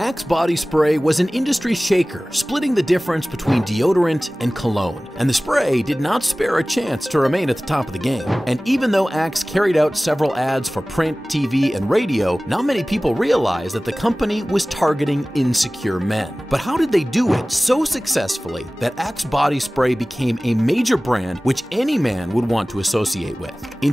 Axe body spray was an industry shaker, splitting the difference between deodorant and cologne, and the spray did not spare a chance to remain at the top of the game. And even though Axe carried out several ads for print, TV, and radio, not many people realized that the company was targeting insecure men. But how did they do it so successfully that Axe body spray became a major brand which any man would want to associate with? In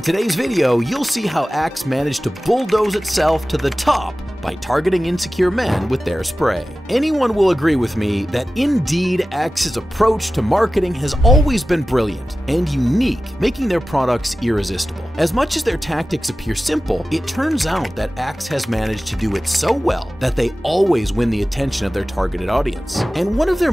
today's video, you'll see how Axe managed to bulldoze itself to the top by targeting insecure men with their spray. Anyone will agree with me that indeed Axe's approach to marketing has always been brilliant and unique, making their products irresistible. As much as their tactics appear simple, it turns out that Axe has managed to do it so well that they always win the attention of their targeted audience. And one of their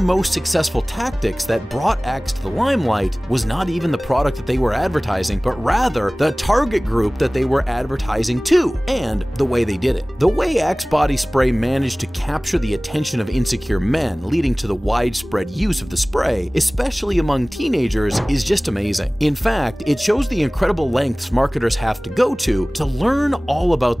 most successful tactics that brought Axe to the limelight was not even the product that they were advertising, but rather the target group that they were advertising to, and the way they did it. The way Axe body spray managed to capture the attention of insecure men, leading to the widespread use of the spray, especially among teenagers, is just amazing. In fact, it shows the incredible lengths marketers have to go to to learn all about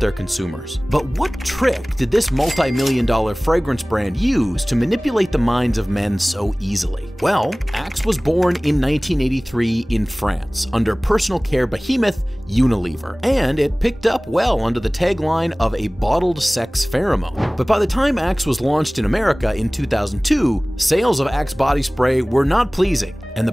their consumers. But what trick did this multi-million dollar fragrance brand use to manipulate the minds of men so easily? Well, Axe was born in 1983 in France under personal care behemoth Unilever, and it picked up well under the tagline of a bottled sex pheromone. But by the time Axe was launched in America in 2002, sales of Axe body spray were not pleasing and the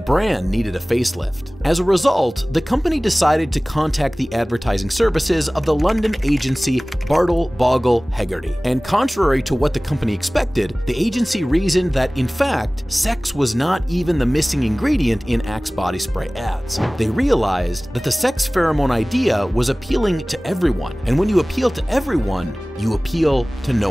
brand needed a facelift. As a result, the company decided to contact the advertising services of the London agency Bartle Bogle Hegarty. And contrary to what the company expected, the agency reasoned that in fact, sex was not even the missing ingredient in Axe body spray ads. They realized that the sex pheromone idea was appealing to everyone, and when you appeal to everyone, you appeal to no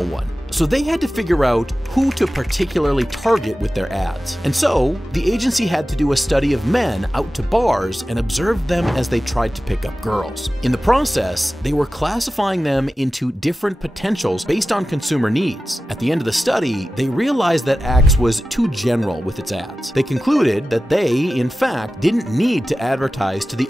one. So they had to figure out who to particularly target with their ads. And so, the agency had to do a study of men out to bars and observe them as they tried to pick up girls. In the process, they were classifying them into different potentials based on consumer needs. At the end of the study, they realized that Axe was too general with its ads. They concluded that they, in fact, didn't need to advertise to the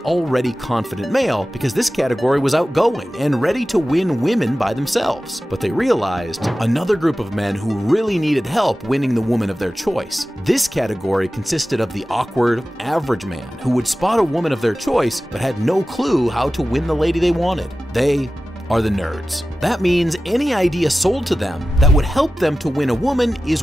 already confident male because this category was outgoing and ready to win women by themselves. But they realized a another group of men who really needed help winning the woman of their choice. This category consisted of the awkward, average man who would spot a woman of their choice but had no clue how to win the lady they wanted. They are the nerds. That means any idea sold to them that would help them to win a woman is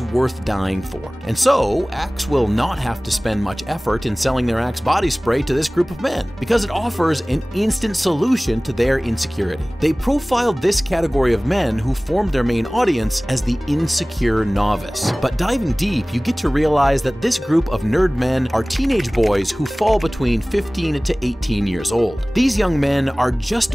worth dying for. And so, Axe will not have to spend much effort in selling their Axe body spray to this group of men, because it offers an instant solution to their insecurity. They profiled this category of men who formed their main audience as the insecure novice. But diving deep, you get to realize that this group of nerd men are teenage boys who fall between 15 to 18 years old. These young men are just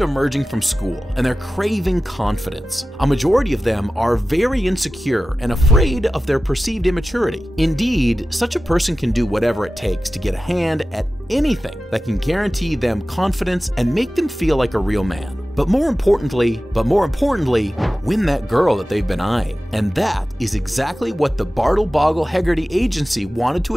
emerging from school, and they're craving confidence. A majority of them are very insecure and afraid of their perceived immaturity. Indeed, such a person can do whatever it takes to get a hand at anything that can guarantee them confidence and make them feel like a real man. But more importantly, but more importantly, win that girl that they've been eyeing. And that is exactly what the Bartle Bogle Hegarty agency wanted to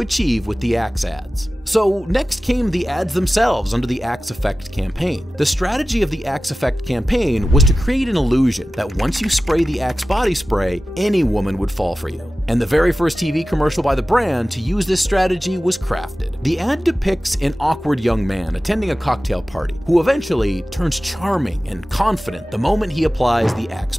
achieve with the Axe ads. So next came the ads themselves under the Axe Effect campaign. The strategy of the Axe Effect campaign was to create an illusion that once you spray the Axe body spray, any woman would fall for you. And the very first TV commercial by the brand to use this strategy was crafted. The ad depicts an awkward young man attending a cocktail party who eventually turns charming and confident the moment he applies the Axe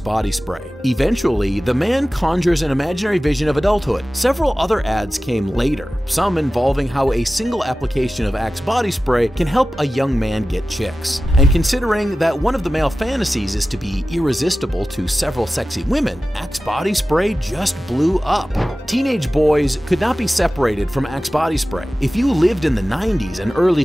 body spray. Eventually, the man conjures an imaginary vision of adulthood. Several other ads came later, some involving how a single application of Axe body spray can help a young man get chicks. And considering that one of the male fantasies is to be irresistible to several sexy women, Axe body spray just blew up. Teenage boys could not be separated from Axe body spray. If you lived in the 90s and early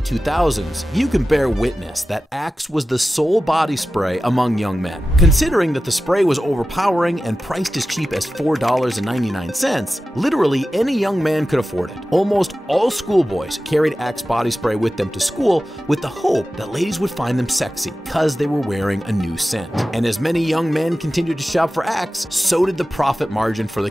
2000s, you can bear witness that Axe was the sole body spray among young men. Considering that the spray was overpowering and priced as cheap as $4.99, literally any young man could afford it. Almost all schoolboys carried Axe body spray with them to school with the hope that ladies would find them sexy because they were wearing a new scent. And as many young men continued to shop for Axe, so did the profit margin for the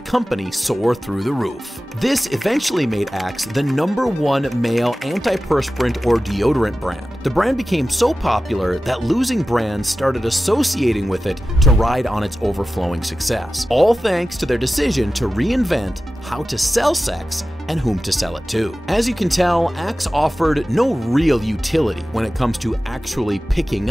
company soar through the roof. This eventually made Axe the number one male antiperspirant or deodorant brand. The brand became so popular that losing brands started associating with it to ride on on its overflowing success, all thanks to their decision to reinvent how to sell sex and whom to sell it to. As you can tell, Axe offered no real utility when it comes to actually picking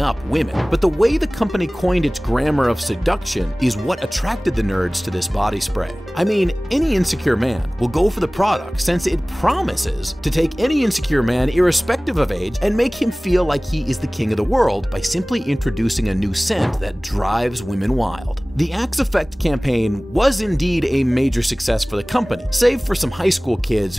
up women, but the way the company coined its grammar of seduction is what attracted the nerds to this body spray. I mean, any insecure man will go for the product since it promises to take any insecure man, irrespective of age, and make him feel like he is the king of the world by simply introducing a new scent that drives women wild. The Axe Effect campaign was indeed a major success for the company, save for some high school kids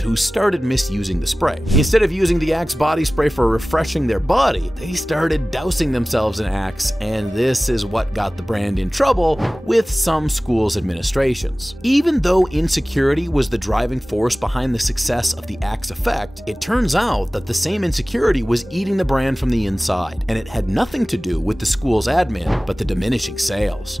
who started misusing the spray. Instead of using the Axe body spray for refreshing their body, they started dousing themselves in Axe, and this is what got the brand in trouble with some schools' administrations. Even though insecurity was the driving force behind the success of the Axe Effect, it turns out that the same insecurity was eating the brand from the inside, and it had nothing to do with the school's admin, but the diminishing sales.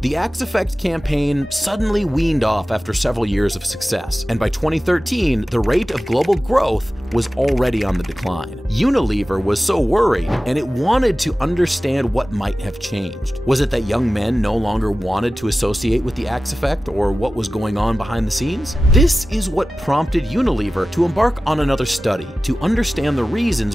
The Axe Effect campaign suddenly weaned off after several years of success, and by 2013, the rate of global growth was already on the decline. Unilever was so worried, and it wanted to understand what might have changed. Was it that young men no longer wanted to associate with the Axe Effect, or what was going on behind the scenes? This is what prompted Unilever to embark on another study to understand the reasons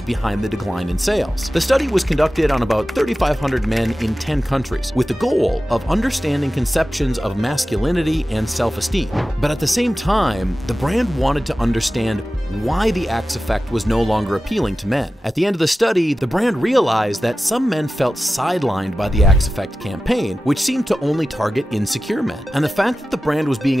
behind the decline in sales. The study was conducted on about 3,500 men in 10 countries, with the goal of understanding conceptions of masculinity and self-esteem. But at the same time, the brand wanted to understand why the Axe Effect was no longer appealing to men. At the end of the study, the brand realized that some men felt sidelined by the Axe Effect campaign, which seemed to only target insecure men. And the fact that the brand was being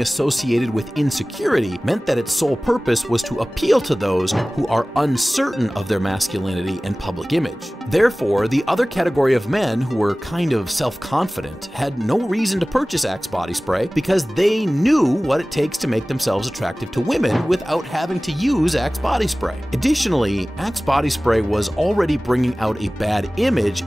associated with insecurity meant that its sole purpose was to appeal to those who are uncertain of their masculinity and public image. Therefore, the other category of men who were kind of self-confident had no reason to purchase Axe body spray because they knew what it takes to make themselves attractive to women without having to use Axe body spray. Additionally, Axe body spray was already bringing out a bad image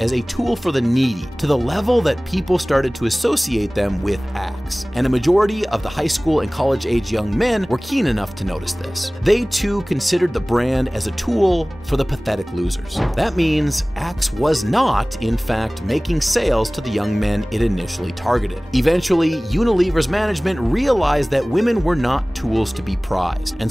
as a tool for the needy to the level that people started to associate them with Axe. And a majority of the high school and college age young men were keen enough to notice this. They too considered the brand as a tool for the pathetic losers. That means Axe was not, in fact, making sales to the young men it initially targeted. Eventually, Unilever's management realized that women were not tools to be prized, and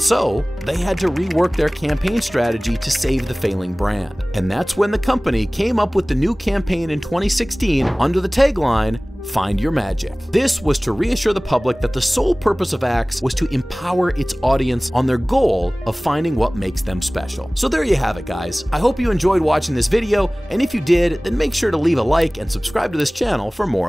so they had to rework their campaign strategy to save the failing brand. And that's when the company came up with the new campaign in 2016 under the tagline Find Your Magic. This was to reassure the public that the sole purpose of Axe was to empower its audience on their goal of finding what makes them special. So there you have it guys. I hope you enjoyed watching this video, and if you did, then make sure to leave a like and subscribe to this channel for more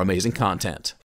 amazing content.